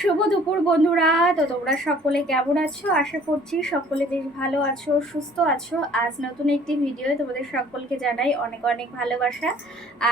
শুভ দুপুর বন্ধুরা। তো তোমরা সকলে কেমন আছো? আশা করছি সকলে বেশ ভালো আছো, সুস্থ আছো। আজ নতুন একটি ভিডিও তোমাদের সকলকে জানাই অনেক অনেক ভালোবাসা।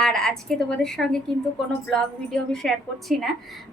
আর আজকে তোমাদের সঙ্গে কিন্তু কোনো ব্লগ ভিডিও আমি শেয়ার করছি না।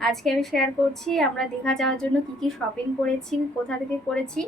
আজকে আমি শেয়ার করছি আমরা দীঘা যাওয়ার জন্য কি কি শপিং করেছি, কোথা থেকে করেছি,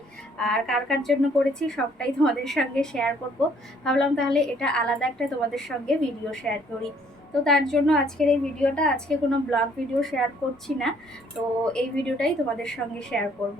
আর কার কার জন্য করেছি সবটাই তোমাদের সঙ্গে শেয়ার করব। ভাবলাম তাহলে এটা আলাদা একটা তোমাদের সঙ্গে ভিডিও শেয়ার করি। তো তার জন্য আজকের এই ভিডিওটা, আজকে কোনো ব্লগ ভিডিও শেয়ার করছি না। তো এই ভিডিওটাই তোমাদের সঙ্গে শেয়ার করব।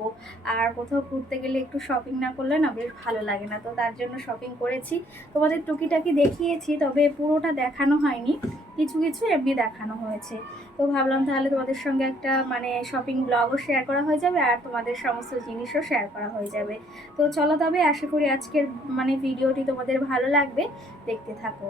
আর কোথাও ঘুরতে গেলে একটু শপিং না করলে না বেশ ভালো লাগে না। তো তার জন্য শপিং করেছি। তোমাদের টুকিটাকি দেখিয়েছি, তবে পুরোটা দেখানো হয়নি। কিছু কিছু এমনি দেখানো হয়েছে। তো ভাবলাম তাহলে তোমাদের সঙ্গে একটা মানে শপিং ব্লগও শেয়ার করা হয়ে যাবে, আর তোমাদের সমস্ত জিনিসও শেয়ার করা হয়ে যাবে। তো চলো তবে আশা করি আজকের মানে ভিডিওটি তোমাদের ভালো লাগবে। দেখতে থাকো।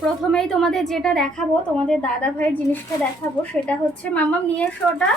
প্রথমেই তোমাদের যেটা দেখাবো, তোমাদের দাদা ভাইয়ের জিনিসটা দেখাবো, সেটা হচ্ছে মামাম নিয়ে এসো ওটা।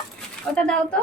ওটা দাও তো।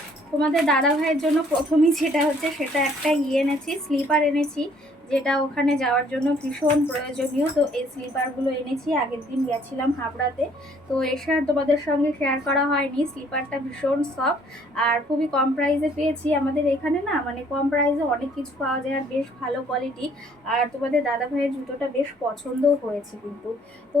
তোমাদের দাদা ভাইয়ের জন্য প্রথমেই যেটা হচ্ছে, সেটা একটা ইয়ে এনেছি, স্লিপার এনেছি। যেটা ওখানে যাওয়ার জন্য ভীষণ প্রয়োজনীয়। তো এই স্লিপারগুলো এনেছি, আগের দিন গেছিলাম হাবড়াতে। তো এসে আর তোমাদের সঙ্গে শেয়ার করা হয়নি, স্লিপারটা ভীষণ সফট আর খুবই কম প্রাইসে পেয়েছি। আমাদের এখানে না মানে কম প্রাইসে অনেক কিছু পাওয়া যায় আর বেশ ভালো কোয়ালিটি আর তোমাদের দাদা ভাইয়ের জুতোটা বেশ পছন্দও হয়েছে কিন্তু। তো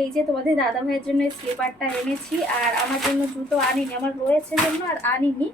এই যে তোমাদের দাদা ভাইয়ের জন্য স্লিপারটা এনেছি আর আমার জন্য জুতো আনিনি, আমার রয়েছে জন্য আর আনিনি।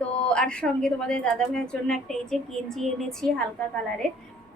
তো আর সঙ্গে তোমাদের দাদা ভাইয়ের জন্য একটা এই যে গেঞ্জি এনেছি হালকা কালারের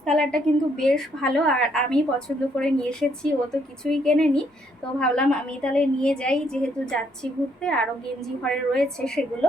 কালারটা কিন্তু বেশ ভালো, আর আমি পছন্দ করে নিয়ে এসেছি, ও তো কিছুই কেনেনি। তো ভাবলাম আমি তাহলে নিয়ে যাই, যেহেতু যাচ্ছি ঘুরতে, আরও গেঞ্জি ঘরে রয়েছে সেগুলো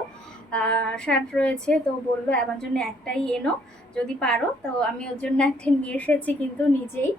শার্ট রয়েছে, তো বলল আমার জন্য একটাই এনো, যদি পারো। তো আমি ওর জন্য একটা নিয়ে এসেছি কিন্তু নিজেই,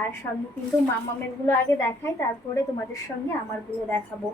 আর সঙ্গে কিন্তু মামামেরগুলো আগে দেখাই, তারপরে তোমাদের সঙ্গে আমারগুলো দেখাবো।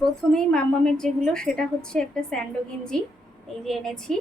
প্রথমেই মামামের যেগুলো, সেটা হচ্ছে একটা স্যান্ডো গেঞ্জি, এই যে এনেছি।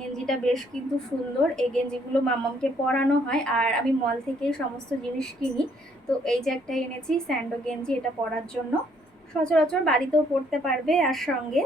গেঞ্জিটা বেশ কিন্তু সুন্দর। এই গেঞ্জিগুলো মামামকে পরানো হয় আর আমি মল থেকেই সমস্ত জিনিস কিনি। তো এই যে একটা এনেছি স্যান্ডো গেঞ্জি, এটা পরার জন্য। সচরাচর বাড়িতেও পড়তে পারবে আর সঙ্গে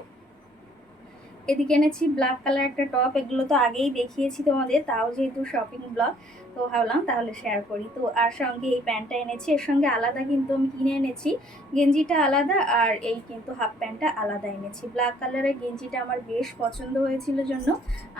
এদিকে এনেছি ব্ল্যাক কালার একটা টপ এগুলো তো আগেই দেখিয়েছি তোমাদের, তাও যেহেতু শপিং ব্লগ তো ভাবলাম তাহলে শেয়ার করি। তো আর সঙ্গে এই প্যান্টটা এনেছি, এর সঙ্গে আলাদা কিন্তু আমি কিনে এনেছি, গেঞ্জিটা আলাদা আর এই কিন্তু হাফ প্যান্টটা আলাদা এনেছি। ব্ল্যাক কালারের গেঞ্জিটা আমার বেশ পছন্দ হয়েছিল জন্য,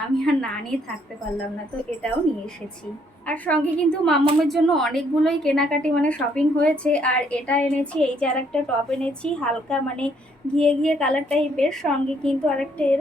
আমি আর না নিয়ে থাকতে পারলাম না, তো এটাও নিয়ে এসেছি। আর সঙ্গে কিন্তু মামামের জন্য অনেকগুলোই কেনাকাটি মানে শপিং হয়েছে। আর এটা এনেছি, এই যে আর একটা টপ এনেছি, হালকা মানে ঘিয়ে গিয়ে কালার টাইপের সঙ্গে কিন্তু আরেকটা এর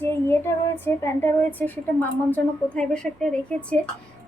যে ইয়েটা রয়েছে প্যান্টটা রয়েছে, সেটা মাম্মাম জন্য কোথায় বেশ একটা রেখেছে।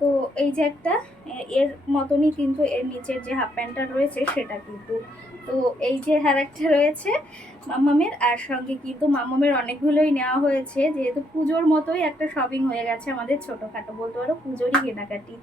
তো এই যে একটা এর মতনই কিন্তু এর নিচের যে হাফ প্যান্টটা রয়েছে, সেটা কিন্তু। তো এই যে হ্যার একটা রয়েছে মাম্মামের, আর সঙ্গে কিন্তু মামামের অনেকগুলোই নেওয়া হয়েছে। যেহেতু পুজোর মতোই একটা শপিং হয়ে গেছে আমাদের ছোটোখাটো, বলতে পারো পুজোরই কেনাকাটি।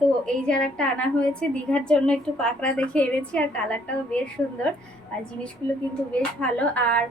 তো এই যে আর একটা আনা হয়েছে, দীঘার জন্য একটু পাকড়া দেখে এনেছি, আর কালারটাও বেশ সুন্দর। আর জিনিসগুলো কিন্তু বেশ ভালো। আর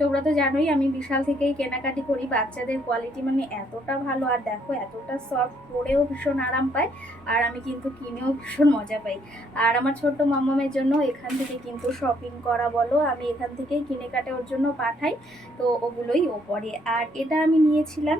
তোমরা তো জানোই আমি বিশাল থেকেই কেনাকাটি করি, বাচ্চাদের কোয়ালিটি মানে এতটা ভালো, আর দেখো এতটা সফট পরেও ভীষণ আরাম পায়, আর আমি কিন্তু কিনেও ভীষণ মজা পাই। আর আমার ছোট্ট মামামের জন্য এখান থেকে কিন্তু শপিং করা বলো, আমি এখান থেকেই কিনে কাটে ওর জন্য পাঠাই, তো ওগুলোই ও পরে। আর এটা আমি নিয়েছিলাম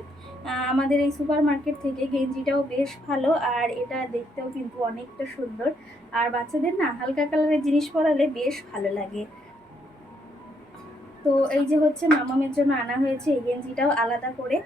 আমাদের এই সুপার মার্কেট থেকে, গেঞ্জিটাও বেশ ভালো, আর এটা দেখতেও কিন্তু অনেকটা সুন্দর। আর বাচ্চাদের না হালকা কালারের জিনিস পরালে বেশ ভালো লাগে। তো এই যে হচ্ছে মামামের জন্য আনা হয়েছে এই গেঞ্জিটাও আলাদা করে।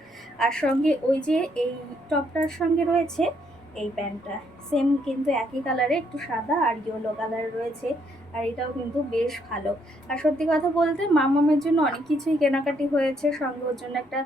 আর সঙ্গে ওই যে এই টপটার সঙ্গে রয়েছে এই প্যান্টটা। সেম কিন্তু একই কালারে, একটু সাদা আর ইয়েলো কালার রয়েছে। আর এটাও কিন্তু বেশ ভালো। আর সত্যি কথা বলতে মামামের জন্য অনেক কিছুই কেনাকাটি হয়েছে। সঙ্গে ওর জন্য একটা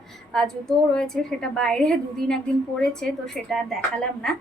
জুতোও রয়েছে, সেটা বাইরে দুদিন একদিন পরেছে, তো সেটা দেখালাম না।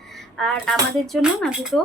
আর আমাদের জন্য না দুটো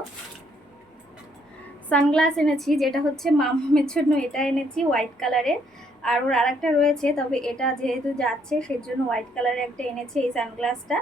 সানগ্লাস এনেছি, যেটা হচ্ছে মামামের জন্য এটা এনেছি, হোয়াইট কালারের। আর ওর আরেকটা রয়েছে, তবে এটা যেহেতু যাচ্ছে, সেজন্য হোয়াইট কালারের একটা এনেছি এই সানগ্লাসটা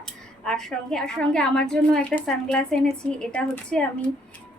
আর সঙ্গে আর সঙ্গে আমার জন্য একটা সানগ্লাস এনেছি, এটা হচ্ছে আমি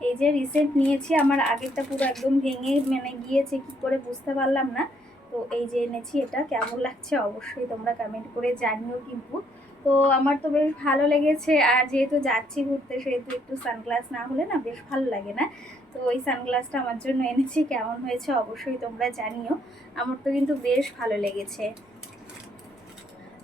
এই যে রিসেন্ট নিয়েছি, আমার আগেরটা পুরো একদম ভেঙে মানে গিয়েছে, কি করে বুঝতে পারলাম না। তো এই যে এনেছি এটা, কেমন লাগছে অবশ্যই তোমরা কমেন্ট করে জানিও কিন্তু। তো আমার তো বেশ ভালো লেগেছে, আর যেহেতু যাচ্ছি ঘুরতে, সেহেতু একটু সানগ্লাস না হলে না বেশ ভালো লাগে না। তো ওই সানগ্লাসটা আমার জন্য এনেছি, কেমন হয়েছে অবশ্যই তোমরা জানিও। আমার তো কিন্তু বেশ ভালো লেগেছে।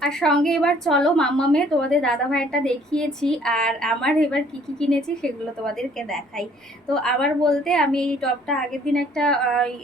আর সঙ্গে এবার চলো, মাম্মামে তোমাদের দাদা ভাইয়েরটা দেখিয়েছি, আর আমার এবার কি কি কিনেছি সেগুলো তোমাদেরকে দেখাই। তো আবার বলতে আমি এই টপটা আগের দিন একটা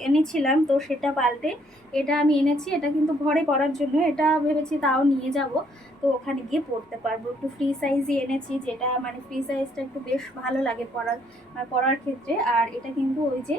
এনেছিলাম, তো সেটা পাল্টে এটা আমি এনেছি এটা কিন্তু ঘরে পরার জন্য এটা ভেবেছি তাও নিয়ে যাব। তো ওখানে গিয়ে পরতে পারব। একটু ফ্রি সাইজই এনেছি যেটা মানে ফ্রি সাইজটা একটু বেশ ভালো লাগে পরার আহ, পরার ক্ষেত্রে। আর এটা কিন্তু ওই যে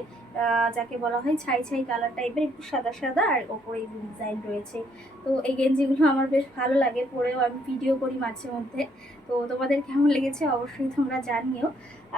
যাকে বলা হয় ছাই ছাই কালার টাইপের একটু সাদা সাদা আর ওপরে ডিজাইন রয়েছে। তো এই গেঞ্জিগুলো আমার বেশ ভালো লাগে পরেও আমি ভিডিও করি মাঝে মধ্যে। তো তোমাদের কেমন লেগেছে অবশ্যই তোমরা জানিও।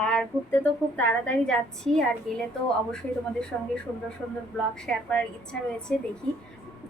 আর ঘুরতে তো খুব তাড়াতাড়ি যাচ্ছি, আর গেলে তো অবশ্যই তোমাদের সঙ্গে সুন্দর সুন্দর ব্লগ শেয়ার করার ইচ্ছা রয়েছে, দেখি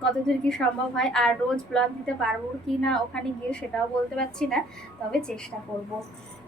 কতদূর কি সম্ভব হয়, আর রোজ ব্লগ দিতে পারব কি না ওখানে গিয়ে সেটাও বলতে পারছি না, তবে চেষ্টা করব।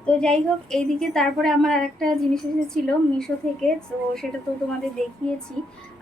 তো যাই হোক, এইদিকে তারপরে আমার আরেকটা জিনিস এসেছিল মিশো থেকে, তো সেটা তো তোমাদের দেখিয়েছি,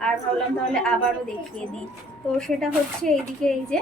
আর ভাবলাম তাহলে আবারও দেখিয়ে দিই। তো সেটা হচ্ছে এইদিকে এই যে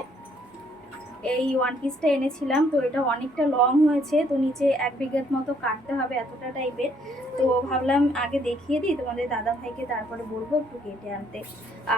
এই ওয়ান পিসটা এনেছিলাম, তো এটা অনেকটা লং হয়েছে, তো নিচে এক বিঘাত মতো কাটতে হবে এতটা টাইপের তো ভাবলাম আগে দেখিয়ে দিই, তোমাদের দাদা ভাইকে তারপরে বলব একটু কেটে আনতে।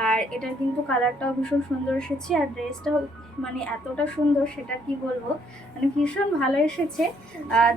আর এটার কিন্তু কালারটাও ভীষণ সুন্দর এসেছে, আর ড্রেসটাও মানে এতটা সুন্দর সেটা কি বলব? মানে ভীষণ ভালো এসেছে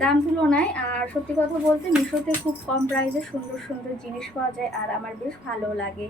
দাম তুলনায়। আর সত্যি কথা বলতে মিশোতে খুব কম প্রাইসে সুন্দর সুন্দর জিনিস পাওয়া যায়, আর আমার বেশ ভালো লাগে।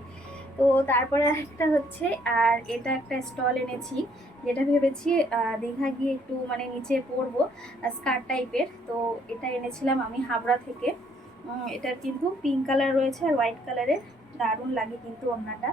তো তারপরে একটা হচ্ছে, আর এটা একটা স্টল এনেছি, যেটা ভেবেছি দীঘা গিয়ে একটু মানে নিচে পরবো স্কার্ট টাইপের তো এটা এনেছিলাম আমি হাবড়া থেকে। এটার কিন্তু পিঙ্ক কালার রয়েছে আর হোয়াইট কালারের দারুণ লাগে কিন্তু ওড়নাটা।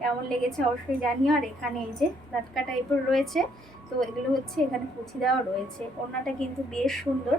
কেমন লেগেছে অবশ্যই জানিও। আর এখানে এই যে লাটকা টাইপের রয়েছে, তো এগুলো হচ্ছে এখানে পুঁথি দেওয়া রয়েছে। ওড়নাটা কিন্তু বেশ সুন্দর।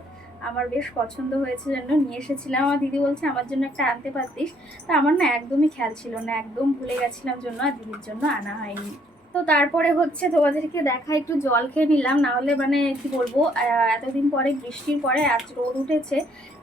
আমার বেশ পছন্দ হয়েছে জন্য নিয়ে এসেছিলাম। আমার দিদি বলছে, আমার জন্য একটা আনতে পারতিস। তা আমার না একদমই খেয়াল ছিল না, একদম ভুলে গেছিলাম জন্য আর দিদির জন্য আনা হয়নি। তো তারপরে হচ্ছে তোমাদেরকে দেখা, একটু জল খেয়ে নিলাম। না হলে মানে কি বলব এতদিন পরে বৃষ্টির পরে আজ রোদ উঠেছে।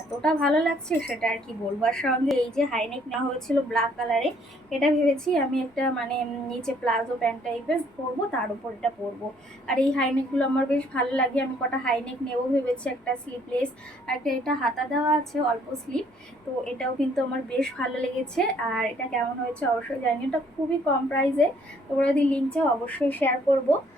এতটা ভালো লাগছে সেটা আর কি বলব। আর সঙ্গে এই যে হাইনেক নেওয়া হয়েছিল ব্ল্যাক কালারে এটা ভেবেছি আমি একটা মানে নিচে প্লাজো প্যান্ট টাইপের পরবো, তার উপর এটা পরবো। আর এই হাইনেকগুলো আমার বেশ ভালো লাগে, আমি কটা হাইনেক নেব ভেবেছি, একটা স্লিপলেস আর একটা এটা হাতা দেওয়া আছে, অল্প স্লিপ তো এটাও কিন্তু আমার বেশ ভালো লেগেছে। আর এটা কেমন হয়েছে অবশ্যই জানি এটা খুবই কম প্রাইসে তোমরা যদি লিঙ্ক চাও অবশ্যই শেয়ার করব।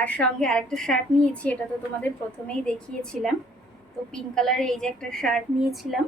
আর সঙ্গে আরেকটা শার্ট নিয়েছি, এটা তো তোমাদের প্রথমেই দেখিয়েছিলাম। তো পিঙ্ক কালারের এই যে একটা শার্ট নিয়েছিলাম।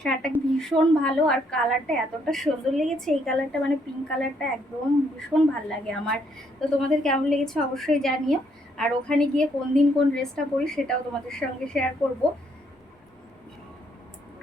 শার্টটা ভীষণ ভালো আর কালারটা এতটা সুন্দর লেগেছে, এই কালারটা মানে পিঙ্ক কালারটা একদম ভীষণ ভালো লাগে আমার। তো তোমাদের কেমন লেগেছে অবশ্যই জানিও। আর ওখানে গিয়ে কোন দিন কোন ড্রেসটা পরি সেটাও তোমাদের সঙ্গে শেয়ার করব।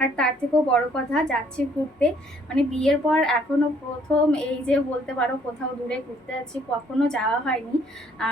আর তার থেকেও বড় কথা, যাচ্ছি ঘুরতে। মানে বিয়ের পর এখনও প্রথম এই যে বলতে পারো কোথাও দূরে ঘুরতে যাচ্ছি, কখনো যাওয়া হয়নি।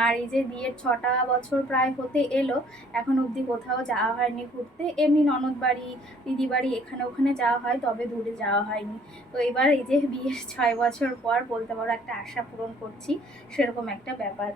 আর এই যে বিয়ের ছটা বছর প্রায় হতে এলো, এখন অবধি কোথাও যাওয়া হয়নি ঘুরতে। এমনি ননদ বাড়ি দিদি বাড়ি এখানে ওখানে যাওয়া হয়, তবে দূরে যাওয়া হয়নি। তো এবার এই যে বিয়ের ছয় বছর পর বলতে পারো একটা আশা পূরণ করছি, সেরকম একটা ব্যাপার।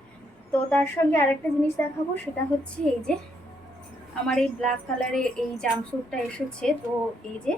তো তার সঙ্গে আরেকটা জিনিস দেখাবো, সেটা হচ্ছে এই যে আমার এই ব্ল্যাক কালারের এই জাম্পস্যুটটা এসেছে, তো এই যে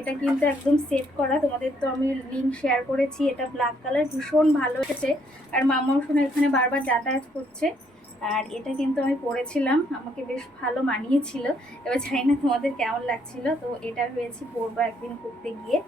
এটা কিন্তু একদম সেট করা। তোমাদের তো আমি লিঙ্ক শেয়ার করেছি, এটা ব্ল্যাক কালার ভীষণ ভালো এসেছে আর মামাও শোনা এখানে বারবার যাতায়াত করছে। আর এটা কিন্তু আমি পরেছিলাম, আমাকে বেশ ভালো মানিয়েছিল। এবার জানি না তোমাদের কেমন লাগছিল, তো এটা হয়েছি পরবো একদিন করতে গিয়ে।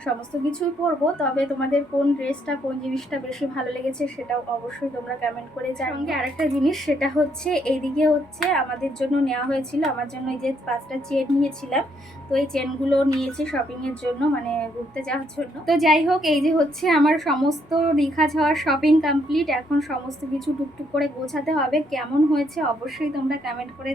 সমস্ত কিছুই পরবো তবে তোমাদের কোন ড্রেসটা কোন জিনিসটা বেশি ভালো লেগেছে সেটাও অবশ্যই তোমরা কমেন্ট করে জানো সঙ্গে আরেকটা জিনিস সেটা হচ্ছে এইদিকে হচ্ছে আমাদের জন্য নেওয়া হয়েছিল আমার জন্য এই যে পাঁচটা চেন নিয়েছিলাম তো এই চেনগুলো নিয়েছি শপিংয়ের জন্য মানে ঘুরতে যাওয়ার জন্য। তো যাই হোক এই যে হচ্ছে আমার সমস্ত দীঘা যাওয়ার শপিং কমপ্লিট এখন সমস্ত কিছু টুকটুক করে গোছাতে হবে কেমন হয়েছে অবশ্যই তোমরা কমেন্ট করে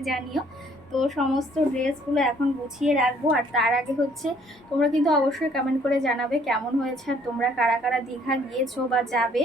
জানিও। তো সমস্ত ড্রেসগুলো এখন গুছিয়ে রাখব। আর তার আগে হচ্ছে তোমরা কিন্তু অবশ্যই কমেন্ট করে জানাবে কেমন হয়েছে আর তোমরা কারা কারা দীঘা গিয়েছো বা যাবে।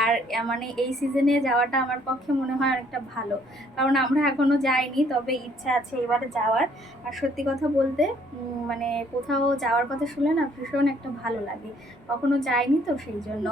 আর মানে এই সিজনে যাওয়াটা আমার পক্ষে মনে হয় অনেকটা ভালো। কারণ আমরা এখনও যাইনি, তবে ইচ্ছা আছে এবারে যাওয়ার। আর সত্যি কথা বলতে মানে কোথাও যাওয়ার কথা শুনলে না ভীষণ একটা ভালো লাগে। কখনো যাইনি তো সেই জন্য।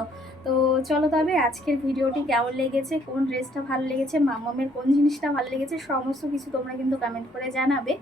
তো চলো তবে আজকের ভিডিওটি কেমন লেগেছে, কোন ড্রেসটা ভালো লেগেছে মামামের কোন জিনিসটা ভালো লেগেছে, সমস্ত কিছু তোমরা কিন্তু কমেন্ট করে জানাবে।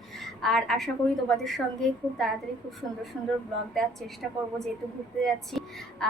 আর আশা করি তোমাদের সঙ্গে খুব তাড়াতাড়ি খুব সুন্দর সুন্দর ব্লগ দেওয়ার চেষ্টা করব যেহেতু ঘুরতে যাচ্ছি।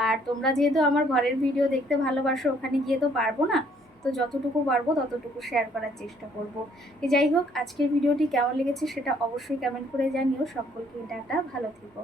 আর তোমরা যেহেতু আমার ঘরের ভিডিও দেখতে ভালোবাসো, ওখানে গিয়ে তো পারব না। তো যতটুকু পারব ততটুকু শেয়ার করার চেষ্টা করব। যাই হোক, আজকের ভিডিওটি কেমন লেগেছে সেটা অবশ্যই কমেন্ট করে জানিও। সকলকে ডাটা ভালো থেকো।